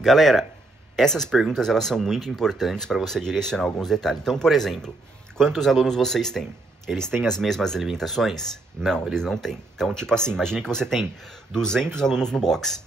Galera, essas perguntas elas são muito importantes para você direcionar alguns detalhes. Então, por exemplo, quantos alunos vocês têm? Eles têm as mesmas limitações? Não, eles não têm. Então, tipo assim, imagine que você tem 200 alunos no box.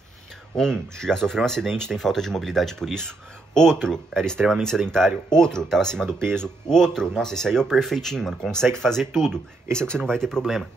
Um já sofreu um acidente, tem falta de mobilidade por isso. Outro era extremamente sedentário. Outro estava acima do peso. O outro, nossa, esse aí é o perfeitinho, mano. Consegue fazer tudo. Esse é o que você não vai ter problema.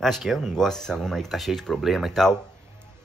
Acho que eu não gosto desse aluno aí que tá cheio de problema e tal.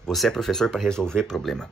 Você é professor para resolver problema.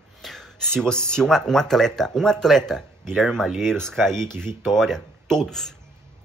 Se, você, se um, um atleta, um atleta, Guilherme Malheiros, Kaique, Vitória, todos,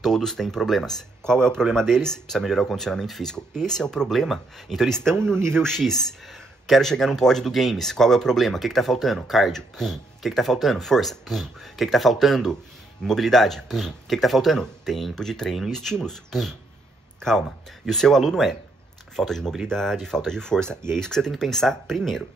todos têm problemas. Qual é o problema deles? Precisa melhorar o condicionamento físico. Esse é o problema. Então eles estão no nível X. Quero chegar num pódio do games. Qual é o problema? O que, está faltando? Cardio. O que, está faltando? Força. O que, está faltando? Mobilidade. O que, está faltando? Tempo de treino e estímulos. Calma. E o seu aluno é falta de mobilidade, falta de força. E é isso que você tem que pensar primeiro.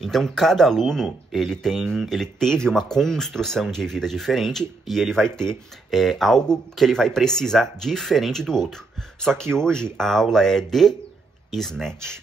Então, cada aluno ele tem, ele teve uma construção de vida diferente e ele vai ter é, algo que ele vai precisar diferente do outro. Só que hoje a aula é de snatch.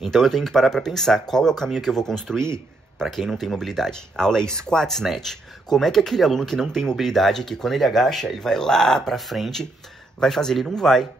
Então eu tenho que parar para pensar qual é o caminho que eu vou construir para quem não tem mobilidade. A aula é squat snatch. Como é que aquele aluno que não tem mobilidade, que quando ele agacha, ele vai lá para frente, vai fazer? Ele não vai.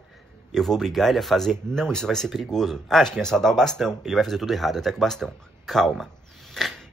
Eu vou obrigar ele a fazer? Não, isso vai ser perigoso. Ah, acho que é só dar o bastão. Ele vai fazer tudo errado, até com o bastão. Calma.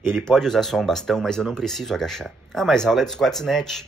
Ele pode usar só um bastão, mas eu não preciso agachar. Ah, mas a aula é de squat snatch.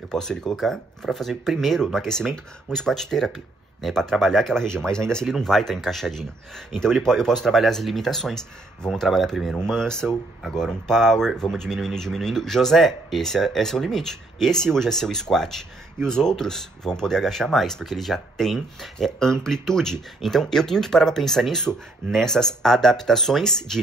Eu posso ele colocar para fazer primeiro, no aquecimento, um squat therapy né, para trabalhar aquela região, mas ainda assim ele não vai estar tá encaixadinho. Então ele, eu posso trabalhar as limitações. Vamos trabalhar primeiro um muscle, agora um power, vamos diminuindo, diminuindo. José, esse é, esse é o limite. Esse hoje é seu squat. E os outros vão poder agachar mais, porque eles já têm é, amplitude. Então eu tenho que parar para pensar nisso, nessas adaptações de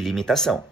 limitação.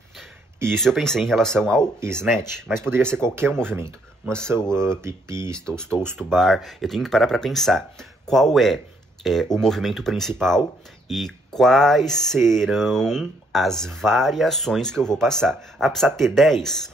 Isso eu pensei em relação ao snatch, mas poderia ser qualquer um movimento. Muscle up, pistols, toast to bar. Eu tenho que parar para pensar qual é é, o movimento principal e quais serão as variações que eu vou passar. Ah, precisa ter 10?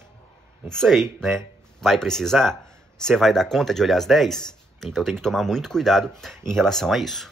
Não sei, né? Vai precisar? Você vai dar conta de olhar as 10? Então tem que tomar muito cuidado em relação a isso.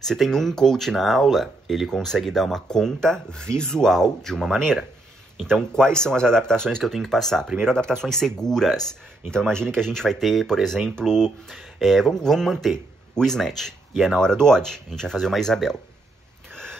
Se tem um coach na aula, ele consegue dar uma conta visual de uma maneira. Então, quais são as adaptações que eu tenho que passar? Primeiro, adaptações seguras. Então, imagine que a gente vai ter, por exemplo, é, vamos, vamos manter o snatch. E é na hora do odd. A gente vai fazer uma Isabel.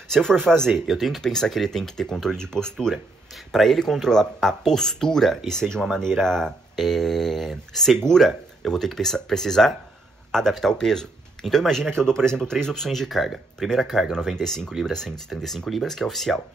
Se eu for fazer, eu tenho que pensar que ele tem que ter controle de postura. Para ele controlar a postura e ser de uma maneira é, segura, eu vou ter que precisar adaptar o peso. Então imagina que eu dou, por exemplo, três opções de carga. Primeira carga, 95 libras, 135 libras, que é oficial.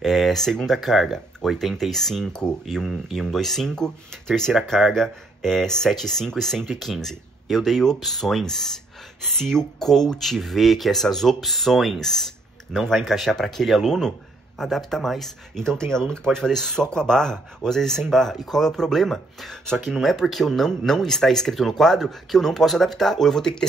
É, segunda carga, 85 e 1, e 125. Terceira carga, é 75 e 115. Eu dei opções. Se o coach vê que essas opções não vai encaixar para aquele aluno, adapta mais. Então tem aluno que pode fazer só com a barra, ou às vezes sem barra. E qual é o problema? Só que não é porque eu não, não está escrito no quadro que eu não posso adaptar, ou eu vou ter que ter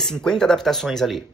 50 adaptações ali.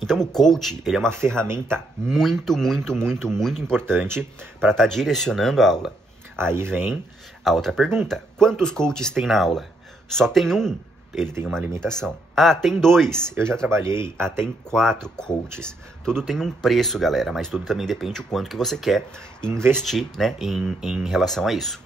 Então o coach, ele é uma ferramenta muito, muito, muito, muito importante para estar tá direcionando a aula. Aí vem a outra pergunta. Quantos coaches tem na aula? Só tem um ele tem uma limitação. Ah, tem dois. Eu já trabalhei. Ah, tem quatro coaches. Tudo tem um preço, galera, mas tudo também depende o quanto que você quer investir, né, em, em relação a isso.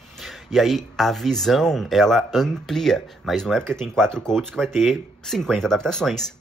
E aí a visão ela amplia, mas não é porque tem quatro coaches que vai ter 50 adaptações.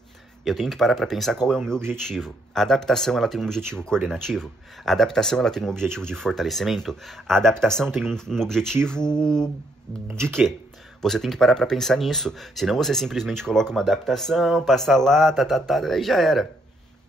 Eu tenho que parar para pensar qual é o meu objetivo. A adaptação ela tem um objetivo coordenativo. A adaptação ela tem um objetivo de fortalecimento. A adaptação tem um, um objetivo de quê? Você tem que parar para pensar nisso. Senão você simplesmente coloca uma adaptação, passa lá, tá, tá, tá, aí já era.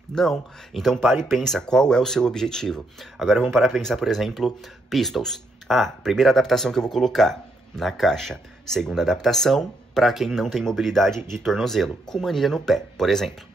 Não. Então pare e pensa qual é o seu objetivo. Agora vamos parar para pensar, por exemplo, pistols. Ah, primeira adaptação que eu vou colocar na caixa. Segunda adaptação para quem não tem mobilidade de tornozelo, com manilha no pé, por exemplo.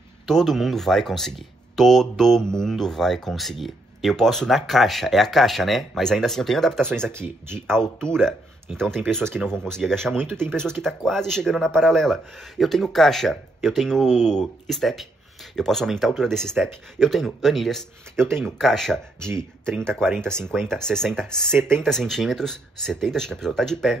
Todo mundo vai conseguir. Todo mundo vai conseguir. Eu posso na caixa, é a caixa, né? Mas ainda assim eu tenho adaptações aqui de altura então tem pessoas que não vão conseguir agachar muito e tem pessoas que estão tá quase chegando na paralela. Eu tenho caixa, eu tenho step. Eu posso aumentar a altura desse step. Eu tenho anilhas. Eu tenho caixa de 30, 40, 50, 60, 70 centímetros. 70, acho que a pessoa está de pé,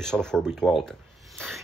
se ela for muito alta.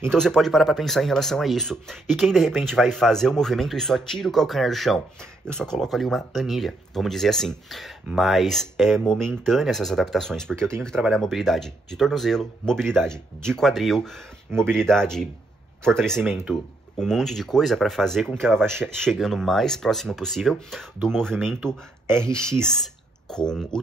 Então você pode parar para pensar em relação a isso. E quem de repente vai fazer o movimento e só tira o calcanhar do chão? Eu só coloco ali uma anilha, vamos dizer assim. Mas é momentânea essas adaptações, porque eu tenho que trabalhar mobilidade de tornozelo, mobilidade de quadril, mobilidade, fortalecimento um monte de coisa para fazer com que ela vá che chegando mais próximo possível do movimento RX com o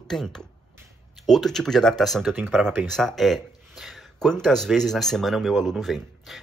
tempo. Outro tipo de adaptação que eu tenho que parar para pensar é quantas vezes na semana o meu aluno vem.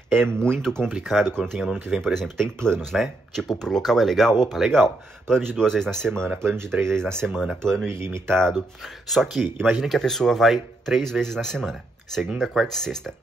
É muito complicado quando tem aluno que vem, por exemplo, tem planos, né? Tipo, pro local é legal? Opa, legal. Plano de duas vezes na semana, plano de três vezes na semana, plano ilimitado. Só que, imagina que a pessoa vai três vezes na semana. Segunda, quarta e sexta.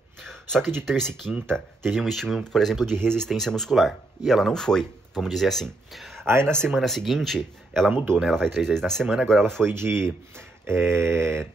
Só que de terça e quinta teve um estímulo, por exemplo, de resistência muscular. E ela não foi, vamos dizer assim. Aí na semana seguinte, ela mudou, né? Ela vai três vezes na semana, agora ela foi de é,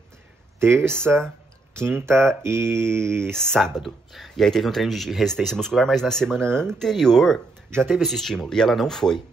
terça, quinta e sábado. E aí teve um treino de resistência muscular, mas na semana anterior já teve esse estímulo e ela não foi.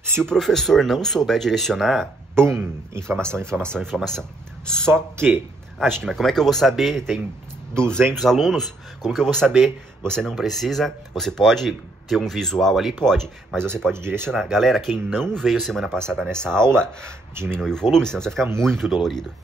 Se o professor não souber direcionar, bum, inflamação, inflamação, inflamação. Só que, acho que, mas como é que eu vou saber? Tem 200 alunos, como que eu vou saber? Você não precisa, você pode ter um visual ali, pode, mas você pode direcionar. Galera, quem não veio semana passada nessa aula, diminui o volume, senão você vai ficar muito dolorido.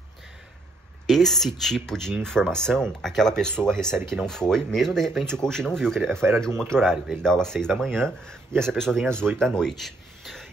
Esse tipo de informação, aquela pessoa recebe que não foi, mesmo de repente o coach não viu, que era de um outro horário. Ele dá aula às 6 da manhã e essa pessoa vem às 8 da noite.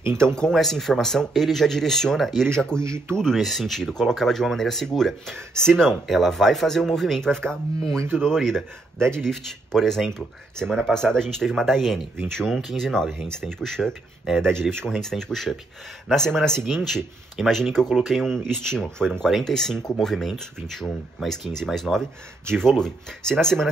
Então, com essa informação, ele já direciona e ele já corrige tudo nesse sentido, coloca ela de uma maneira segura. Se não, ela vai fazer um movimento, vai ficar muito dolorida. Deadlift, por exemplo. Semana passada a gente teve uma Daiane, 21, 15, 9, handstand push-up, é, deadlift com handstand push-up. Na semana seguinte, imagine que eu coloquei um estímulo, foram 45 movimentos, 21 mais 15 mais 9, de volume. Se na semana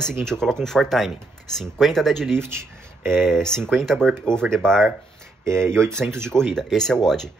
seguinte eu coloco um for time, 50 deadlift, é, 50 burp over the bar, e 800 de corrida. Esse é o odd.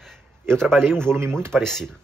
Eu trabalhei um volume muito parecido.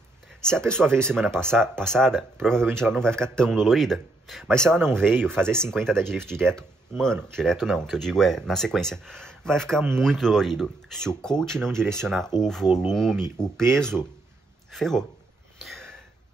Se a pessoa veio semana passa passada, provavelmente ela não vai ficar tão dolorida. Mas se ela não veio fazer 50 deadlift direto, mano, direto não, o que eu digo é na sequência, vai ficar muito dolorido. Se o coach não direcionar o volume, o peso, ferrou.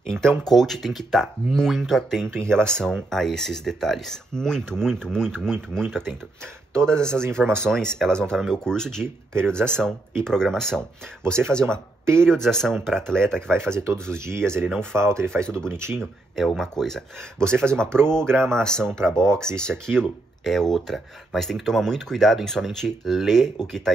Então, o coach tem que estar tá muito atento em relação a esses detalhes. Muito, muito, muito, muito, muito atento. Todas essas informações, elas vão estar no meu curso de periodização e programação. Você fazer uma periodização para atleta que vai fazer todos os dias, ele não falta, ele faz tudo bonitinho, é uma coisa. Você fazer uma programação para boxe, isso e aquilo, é outra. Mas tem que tomar muito cuidado em somente ler o que está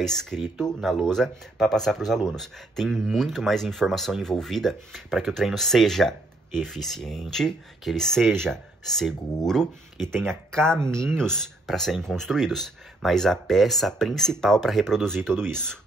escrito na lousa para passar para os alunos. Tem muito mais informação envolvida para que o treino seja eficiente, que ele seja seguro e tenha caminhos para serem construídos. Mas a peça principal para reproduzir tudo isso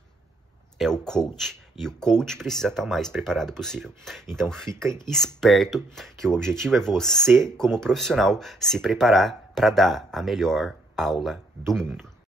é o coach. E o coach precisa estar o mais preparado possível. Então fica esperto que o objetivo é você, como profissional, se preparar para dar a melhor aula do mundo.